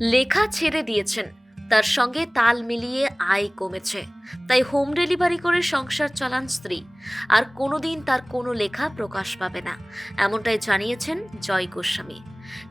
লেখা ছেড়ে দিয়েছেন। তার সঙ্গে তাল মিলিয়ে আয় কমেছে। তাই হোম ডেলিভারি করে সংসার চালান স্ত্রী। আর কোনোদিন তার কোনো লেখা প্রকাশ পাবে না, এমনটাই জানিয়েছেন জয় গোস্বামী।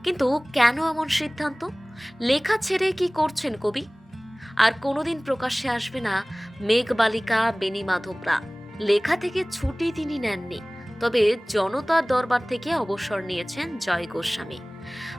কিন্তু কেন এমন সিদ্ধান্ত? লেখা ছেড়ে কি করছেন কবি? আর কোনোদিন প্রকাশ্যে আসবে না মেঘবালিকা বেনি মাধবরা লেখা থেকে ছুটি তিনি নেননি, তবে জনতার দরবার থেকে অবসর নিয়েছেন জয় গোস্বামী।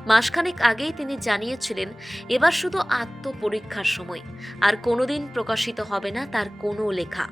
মাসখানেক আগেই তিনি জানিয়েছিলেন, এবার শুধু আত্মপরীক্ষার সময়, আর কোনোদিন প্রকাশিত হবে না তার কোনো লেখা।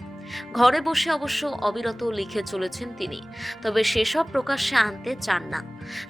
ঘরে বসে অবশ্য অবিরত লিখে চলেছেন তিনি, তবে সেসব প্রকাশ্যে আনতে চান না।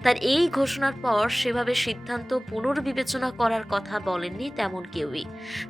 তার এই ঘোষণার পর সেভাবে সিদ্ধান্ত পুনর্বিবেচনা করার কথা বলেননি তেমন কেউই।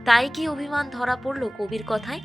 তাই কি অভিমান ধরা পড়ল কবির কথায়?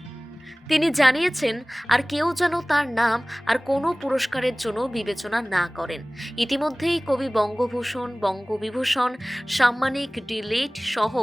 তিনি জানিয়েছেন, আর কেউ যেন তার নাম আর কোনো পুরস্কারের জন্য বিবেচনা না করেন। ইতিমধ্যেই কবি বঙ্গভূষণ, বঙ্গবিভূষণ, সাম্মানিক ডিলেট সহ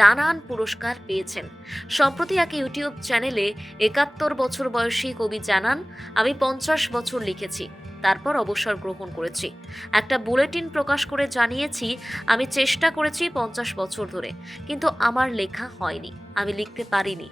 নানান পুরস্কার পেয়েছেন। সম্প্রতি এক ইউটিউব চ্যানেলে একাত্তর বছর বয়সী কবি জানান, আমি পঞ্চাশ বছর লিখেছি, তারপর অবসর গ্রহণ করেছি। একটা বুলেটিন প্রকাশ করে জানিয়েছি, আমি চেষ্টা করেছি পঞ্চাশ বছর ধরে, কিন্তু আমার লেখা হয়নি, আমি লিখতে পারিনি।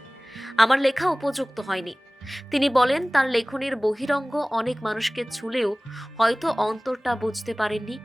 আমার লেখা উপযুক্ত হয়নি। তিনি বলেন, তার লেখনীর বহিরঙ্গ অনেক মানুষকে ছুলেও হয়তো অন্তরটা বুঝতে পারেননি।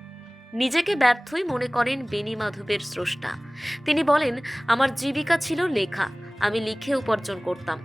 নিজেকে ব্যর্থই মনে করেন বেনি মাধবের স্রষ্টা। তিনি বলেন, আমার জীবিকা ছিল লেখা, আমি লিখে উপার্জন করতাম।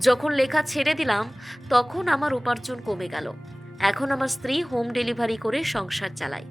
যখন লেখা ছেড়ে দিলাম, তখন আমার উপার্জন কমে গেল। এখন আমার স্ত্রী হোম ডেলিভারি করে সংসার চালায়।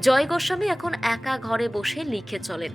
জয় গোস্বামী এখন একা ঘরে বসে লিখে চলেন।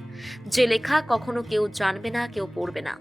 যে লেখা কখনো কেউ জানবে না, কেউ পড়বে না।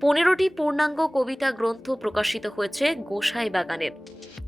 পনেরোটি পূর্ণাঙ্গ কবিতা গ্রন্থ প্রকাশিত হয়েছে গোসাই বাগানের।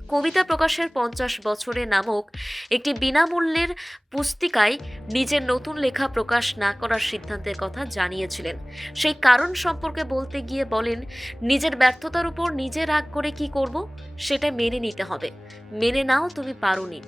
কবিতা প্রকাশের পঞ্চাশ বছরে নামক একটি বিনামূল্যের পুস্তিকায় নিজের নতুন লেখা প্রকাশ না করার সিদ্ধান্তের কথা জানিয়েছিলেন। সেই কারণ সম্পর্কে বলতে গিয়ে বলেন, নিজের ব্যর্থতার উপর নিজে রাগ করে কি করব? সেটা মেনে নিতে হবে। মেনে নাও তুমি পারোনি।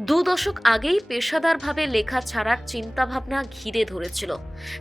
দু দশক আগেই পেশাদারভাবে লেখা ছাড়ার চিন্তাভাবনা ঘিরে ধরেছিল।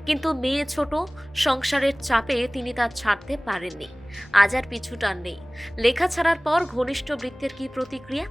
কিন্তু মেয়ে ছোট, সংসারের চাপে তিনি তা ছাড়তে পারেননি। আজ আর পিছু টান নেই। লেখা ছাড়ার পর ঘনিষ্ঠ বৃত্তের কি প্রতিক্রিয়া?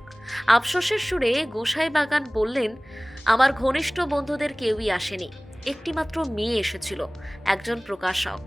আফসোসের সুরে গোসাই বাগান বললেন, আমার ঘনিষ্ঠ বন্ধুদের কেউই আসেনি। একটিমাত্র মেয়ে এসেছিল, একজন প্রকাশক।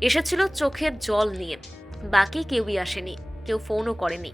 এসেছিল চোখের জল নিয়ে। বাকি কেউই আসেনি, কেউ ফোনও করেনি।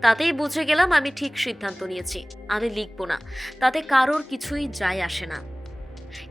তাতেই বুঝে গেলাম আমি ঠিক সিদ্ধান্ত নিয়েছি। আমি লিখব না। তাতে কারোর কিছুই যায় আসে না।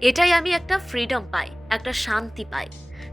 এটাই আমি একটা ফ্রিডম পাই, একটা শান্তি পাই।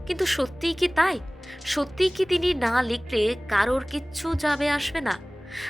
কিন্তু সত্যিই কি তাই? সত্যিই কি তিনি না লিখলে কারোর কিচ্ছু যাবে আসবে না?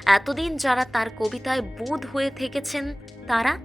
এতদিন যারা তার কবিতায় বোধ হয়ে থেকেছেন, তারা?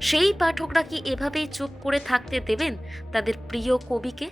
সেই পাঠকরা কি এভাবেই চুপ করে থাকতে দেবেন তাদের প্রিয় কবিকে?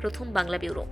প্রথম বাংলা ব্যুরো।